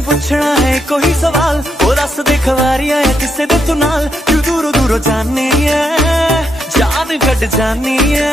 ਤੈਨੂੰ ਪੁੱਛਣਾ ਹੈ ਕੋਈ ਸਵਾਲ। ਉਹ ਦੱਸ ਦੇ ਖਵਾਰੀਆਂ ਐ ਕਿਸੇ ਦੇ ਤੂੰ ਨਾਲ। ਤੂੰ ਦੂਰੋਂ ਦੂਰੋਂ ਜਾਣੀ ਐ ਜਾਨ ਕੱਢ ਜਾਣੀ ਐ।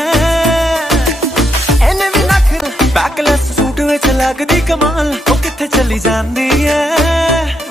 ਐਨੇ ਵੀ ਨਖਰ ਬੈਕਲੈਸ ਸੂਟ ਵਿੱਚ ਲੱਗਦੀ ਕਮਾਲ। ਉਹ ਕਿੱਥੇ ਚਲੀ ਜਾਂਦੀ ਐ?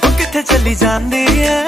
ਉਹ ਕਿੱਥੇ ਚਲੀ ਜਾਂਦੀ ਐ?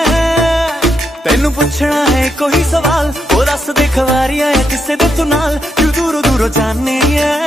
ਤੈਨੂੰ ਪੁੱਛਣਾ ਹੈ ਕੋਈ ਸਵਾਲ। ਉਹ ਦੱਸ ਦੇ ਖਵਾਰੀਆਂ ਐ ਕਿਸੇ ਦੇ ਤੂੰ ਨਾਲ। ਤੂੰ ਦੂਰੋਂ ਦੂਰੋਂ ਜਾਣੀ ਐ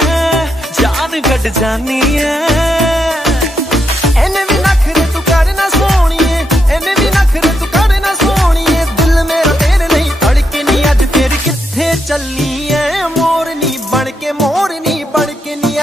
ਜਾਨ ਕੱਢ ਜਾਣੀ ਐ।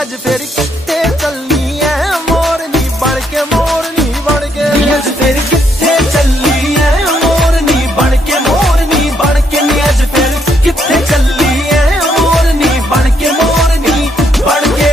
ਅੱਜ ਫੇਰ ਕਿੱਥੇ ਚੱਲੀ ਐ? ਮੋਰਨੀ ਬਣ ਕੇ ਮੋਰਨੀ ਬਣ ਕੇ ਨੀ ਅੱਜ ਫੇਰ ਕਿੱਥੇ ਚੱਲੀ ਐ? ਮੋਰਨੀ ਬਣ ਕੇ ਮੋਰਨੀ ਬਣ ਕੇ ਨੀ ਅੱਜ ਫੇਰ ਕਿੱਥੇ ਚੱਲੀ ਐ? ਮੋਰਨੀ ਬਣ ਕੇ ਮੋਰਨੀ ਬਣ ਕੇ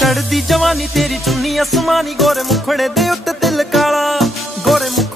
ਚੜਦੀ ਜਵਾਨੀ ਤੇਰੀ ਚੁੰਨੀ ਅਸਮਾਨੀ ਗੋਰੇ ਮੁਖੜੇ ਦੇ ਉੱਤੇ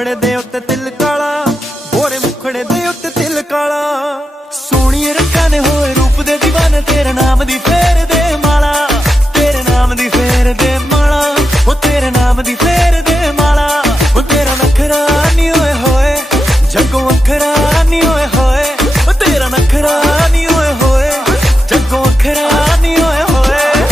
ਮੁਖੜੇ ਦੇ ਉੱਤੇ ਤਿਲ ਕਾਲਾ ਗੋਰੇ ਮੁਖੜੇ ਦੇ ਉੱਤੇ ਤਿਲ ਕਾਲਾ। ਸੋਹਣੀ ਰੰਗਾਂ ਨੇ ਹੋਏ ਰੂਪ ਦੇ دیਵਾਨੇ ਤੇਰੇ ਨਾਮ ਦੀ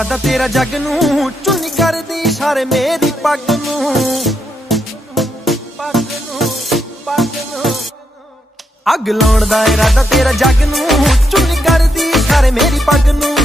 ਇਰਾਦਾ ਤੇਰਾ ਜੱਗ ਨੂੰ ਚੁੰਨੀ ਕਰਦੀ ਇਸ਼ਾਰੇ ਮੇਰੀ ਪੱਗ ਨੂੰ। ਪੱਗ ਨੂੰ ਪੱਗ ਨੂੰ। ਅੱਗ ਲਾਉਣ ਦਾ ਇਰਾਦਾ ਤੇਰਾ ਜੱਗ ਨੂੰ ਚੁੰਨੀ ਕਰਦੀ ਇਸ਼ਾਰੇ ਮੇਰੀ ਪੱਗ ਨੂੰ।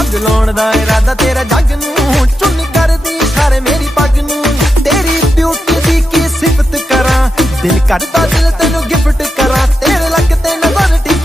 ਅੱਗ ਲਾਉਣ ਦਾ ਇਰਾਦਾ ਤੇਰਾ ਜੱਗ ਨੂੰ ਚੁੰਨੀ ਕਰਦੀ ਇਸ਼ਾਰੇ ਮੇਰੀ ਪੱਗ ਨੂੰ। ਤੇਰੀ ਬਿਊਟੀ ਦੀ ਕੀ ਸਿਫਤ ਕਰਾਂ? ਦਿਲ ਕਰਦਾ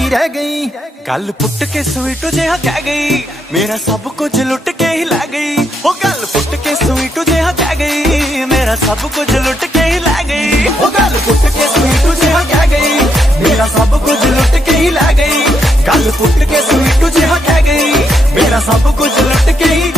ही रह गई। गल पुट के स्वीटू जिहा कह गई। मेरा सब कुछ लुट के ही ला गई। वो गल पुट के स्वीटू जिहा कह गई। मेरा सब कुछ लुट के ही ला गई। वो गल पुट के स्वीटू जिहा कह गई। मेरा सब कुछ लुट के ही ला गई। गल पुट के स्वीटू जिहा कह गई। मेरा सब कुछ लुट के ही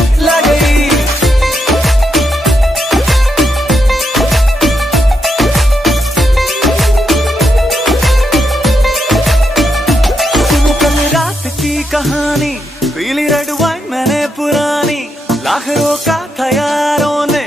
कहानी पीली रेड वाइन मैंने पुरानी लाख रोका था यारों ने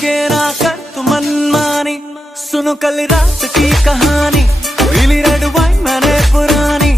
के ना कर तुम मनमानी सुनो कल रात की कहानी पीली रेड वाइन मैंने पुरानी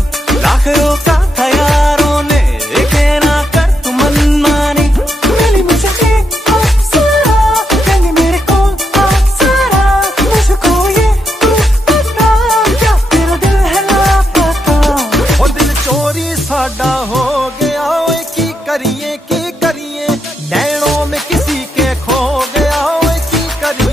लाख रोका